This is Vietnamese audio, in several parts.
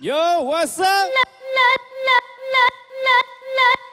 Yo, what's up?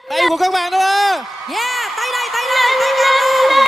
Tay của các bạn đâu à? Yeah, tay đây, tay đây, tay đây.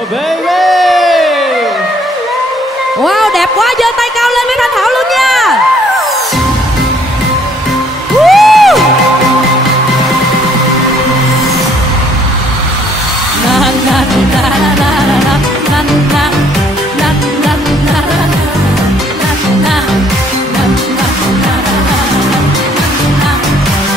Oh baby! Wow, đẹp quá, giơ tay cao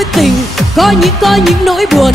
mối tình, có những có những nỗi buồn,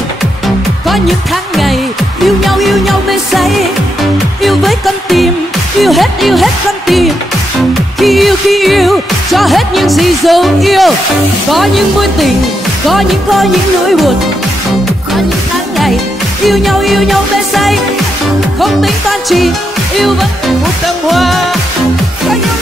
có những tháng ngày yêu nhau yêu nhau mê say. Yêu với con tim, yêu hết yêu hết con tim. Khi yêu khi yêu, cho hết những gì dấu yêu. Có những mối tình, có những có những nỗi buồn. Có những tháng ngày yêu nhau yêu nhau mê say. Không tính toán chi, yêu vẫn Một tầng hoa. Có nhau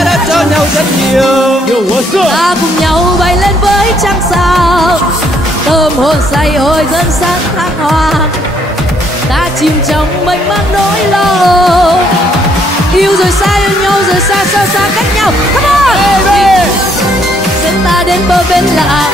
ta đã cho nhau rất nhiều. Ta cùng nhau bay lên với trăng sao. Tâm hồn say hồi dân sáng thăng hoa. Ta chìm trong mênh mang nỗi lo. Yêu rồi xa yêu nhau rồi xa xa xa cách nhau. Come on! Dẫn ta đến bờ bên lạ.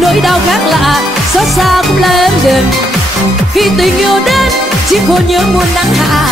Nỗi đau khác lạ. Xót xa cũng là em đừng khi tình yêu đến chỉ khổ nhớ muôn nắng hạ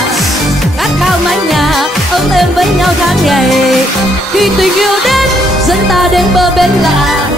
ấm êm với nhau tháng ngày. Khi tình yêu đến, dẫn ta đến bờ bên lạ.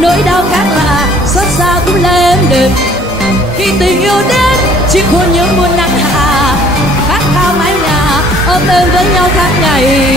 Nỗi đau khác lạ, xót xa cũng là em đừng khi tình yêu đến, chỉ khổ những muôn nắng hạ. Khát khao mái nhà, ấm êm với nhau tháng ngày.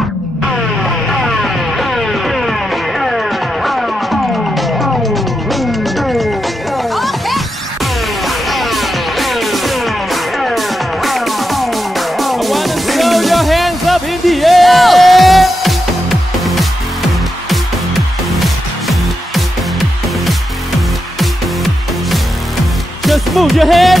Your head.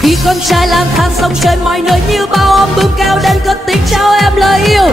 khi con trai lang thang sông chơi mọi nơi như bao ôm bướm cao đến cất tiếng trao em lời yêu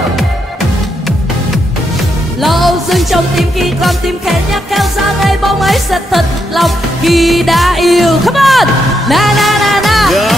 lâu dưng trong tim khi con tim khẽ nhắc theo ra ngay bóng ấy sẽ thật lòng khi đã yêu come on na na na na Yeah.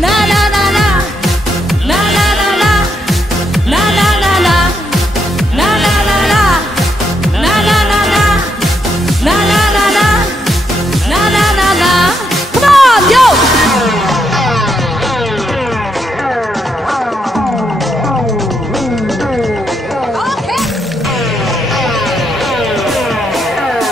na na na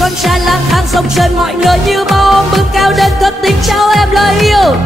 con trai lang thang sông chơi mọi nơi như bao bướm cao đơn cất tính trao em lời yêu.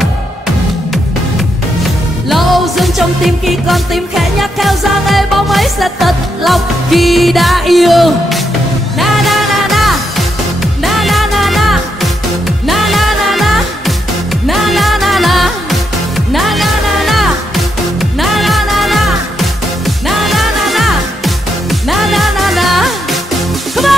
Lâu dưng trong tim khi con tim khẽ nhắc, theo ra ngay bóng ấy sẽ thật lòng khi đã yêu.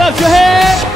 तरफ़ जो है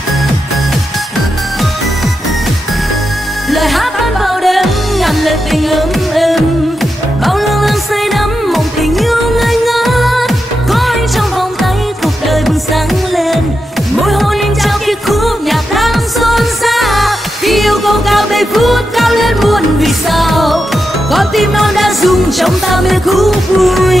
phút cao lên muôn vì sao? Con tim non đã rung, trong ta mê khúc vui.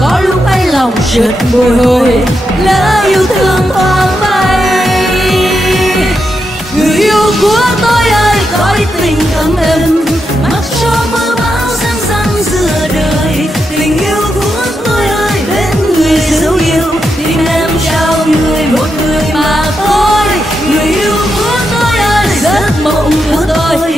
Có lúc anh lòng trượt bồi hồi lỡ yêu thương hoang mang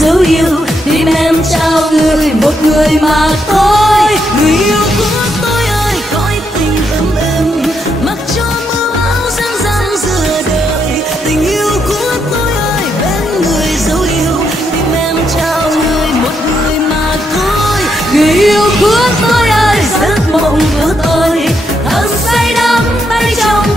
dấu yêu tim em trao người một người mà thôi. Người yêu của tôi ơi, cõi tình ấm êm, mặc cho mưa bão răng răng giữa đời. Tình yêu của tôi ơi, bên người dấu yêu tim em trao người một người mà thôi. Người yêu của tôi ơi, giấc mộng của tôi thật say đắm tay trong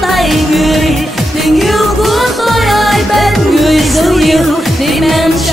tay người. Tình yêu của tôi ơi, bên người dấu yêu tim em trao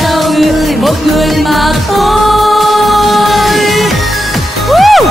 người một người mà thôi Woo!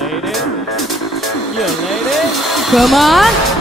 Lady. You lady. Come on!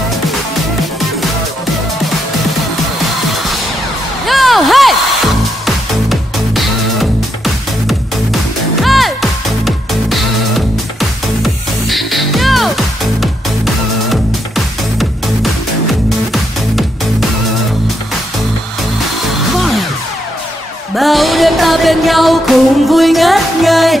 Bao đêm ta bên nhau cùng vui ngất ngây.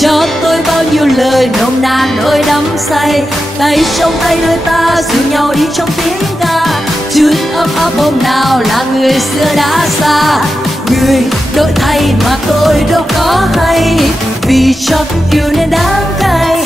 Cho tôi bao nhiêu lời nồng nàn nỗi đắm say. Tay trong tay đôi ta dìu nhau đi trong tiếng ca. Chút ấm áp hôm nào là người xưa đã xa. Người đổi thay mà tôi đâu có hay. Vì cho yêu nên đáng cay.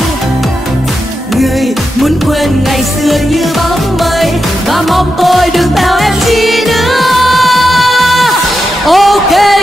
Người muốn quên ngày xưa như bóng mây. Và mong tôi đừng theo em chi nữa.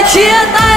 期待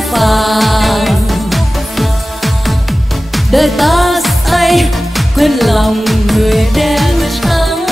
phàng. Để ta say, quên lòng người đen trắng.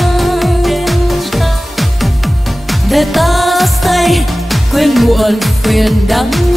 Để ta say, quên muộn phiền đắng.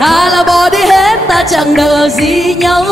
Thà ta là bỏ đi hết, ta chẳng nợ gì nhau.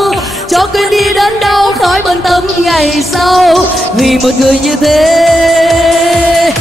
Cho quên đi đến đâu khỏi bận tâm ngày sau. Vì một người như thế,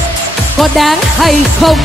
có đáng hay không?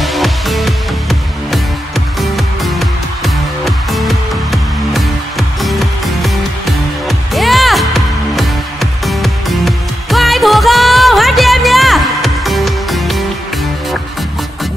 Yeah! Không? Hát em nha!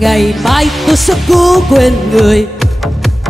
Ngày mai tôi sẽ cố quên người.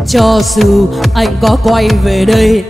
Cho dù anh có quay về đây,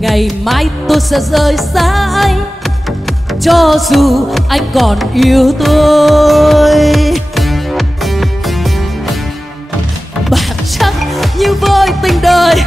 Ngày mai tôi sẽ rời xa anh. Cho dù anh còn yêu tôi bạn chắc như với tình đời,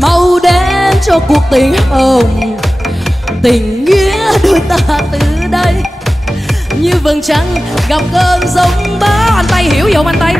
Màu đen cho cuộc tình hồng. Tình nghĩa đôi ta từ đây, Như vầng trăng gặp cơn giông bão. Anh tay hiểu không anh tay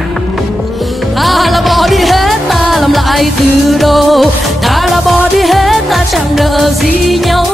Ta là bỏ đi hết, ta làm lại từ đầu. Ta là bỏ đi hết, ta chẳng nợ gì nhau.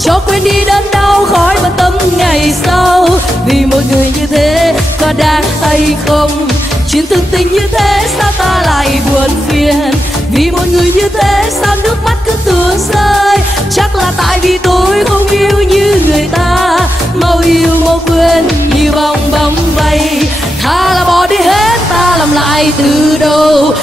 Cho quên đi đớn đau, khói bận tâm ngày sau. Vì một người như thế, có đáng hay không? Chuyện thương tình như thế, sao ta lại buồn phiền? Vì một người như thế, sao nước mắt cứ tuôn rơi? Chắc là tại vì tôi không yêu như người ta. Mau yêu, mau quên, như bong bóng bay. Ta là bỏ đi hết, ta làm lại từ đầu.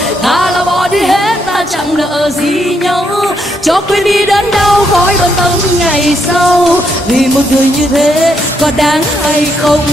Ta là bỏ đi hết, ta chẳng nợ gì nhau. Cho quên đi đến đâu khỏi bận tâm ngày sau. Vì một người như thế, có đáng hay không?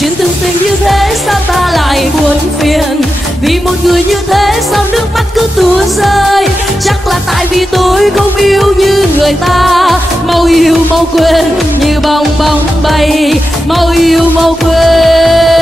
Chuyện thương tình như thế, sao ta lại buồn phiền? Vì một người như thế, sao nước mắt cứ tuôn rơi? Chắc là tại vì tôi không yêu như người ta. Mau yêu, mau quên, như bong bóng bay. Mau yêu, mau quên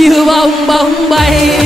như bong bóng bay.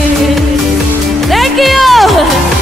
Thank you.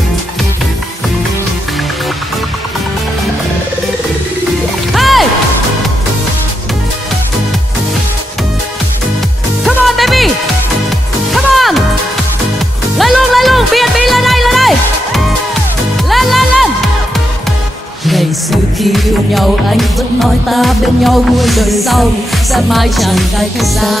Vẫn nói ta bên nhau muôn đời sau. Sẽ mãi chẳng cách xa.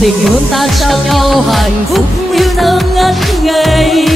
Tình yêu ta trao nhau hạnh phúc yêu thương ngất ngây.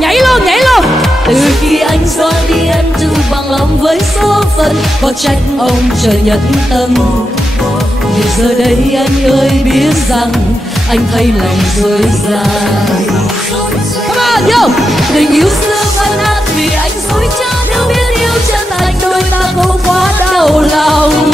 Nhảy luôn, nhảy luôn Từ khi anh xóa đi em tự bằng lòng với số phận. Có trách ông trời nhẫn tâm. Nhưng giờ đây anh ơi biết rằng Anh thấy lành rơi dài. Come on, yo! Tình yêu xưa vẫn nát vì anh dối trá Nếu biết chân thành đôi ta không quá đau lòng.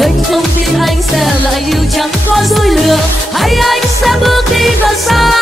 Anh không tin anh sẽ lại yêu chẳng có dối lừa. Hay anh sẽ bước đi thật xa?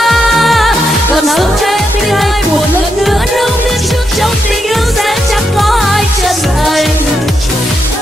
Còn sao trái tim anh một lần nữa, nếu biết trước trong tình yêu sẽ chẳng có ai chân thành.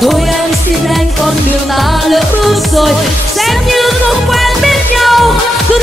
Thôi em xin anh con đường ta lỡ bước rồi, Xem như không quen biết nhau. Cứ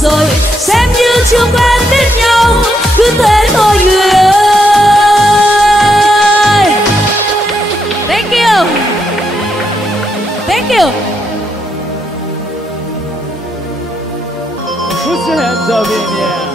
rồi, Xem như chưa quen biết nhau, Cứ thế thôi người ơi Thank you Thank you Put your hands up in the air.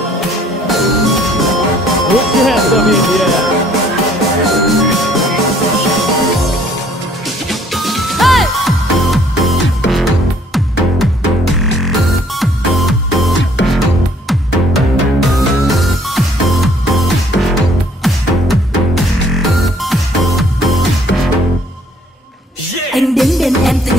Put your hands up in the air.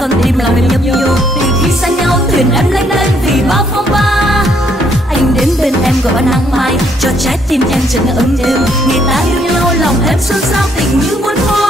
Còn tim lòng em nhấp nhô. Từ khi xa nhau, thuyền em lênh đênh vì bao phong ba. Anh đến bên em gọi nắng mai, cho trái tim em chợt ngỡ ấm êm. Người ta yêu nhau, lòng em xôn xao, tình như muôn hoa.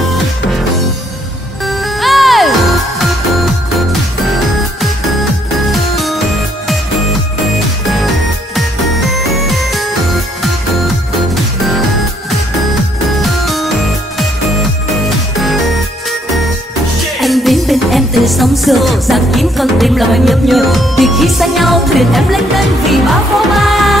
sương rằng kiếm con tim là bài nhấp nhô vì khi xa nhau, thuyền em lên đơn vì bão phố ba.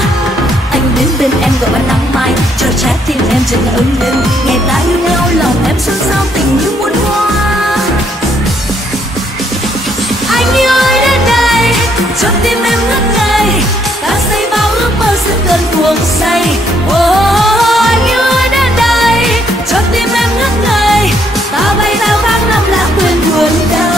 Anh đến bên em gọi ban nắng mai cho trái tim em trở nên ấm lên ngày ta yêu nhau, lòng em xuân sao tình như mưa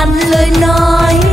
ngàn lời nói.